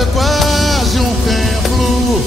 é quase um templo,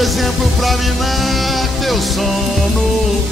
exemplo pra minar é teu sono.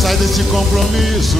Sai desse compromisso,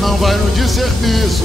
não vai no desserviço.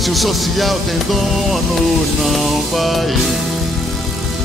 Se o social tem dono, não vai.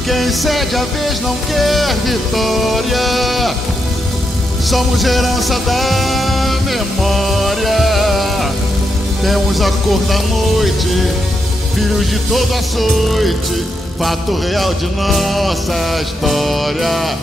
Quem cede a vez não quer vitória. Somos herança da memória. Temos a cor da noite filhos de todo açoite, fato real de nossa história.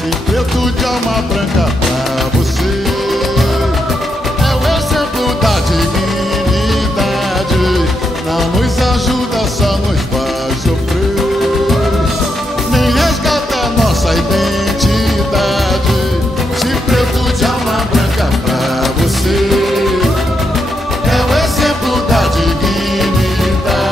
Se preto de alma branca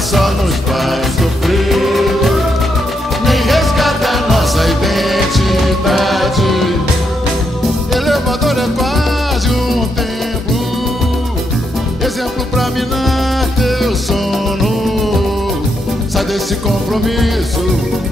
só nos faz sofrer. Nem resgata nossa identidade. Elevador é quase um templo, exemplo pra minar teu sono. Sai desse compromisso,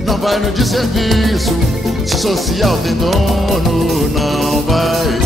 não vai no desserviço. Se social tem dono, não vai.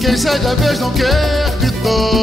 Quem cede a vez não quer vitória.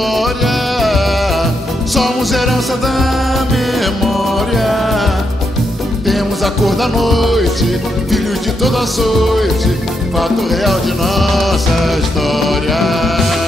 Cor da noite, filhos de toda açoite, fato real de nossa história.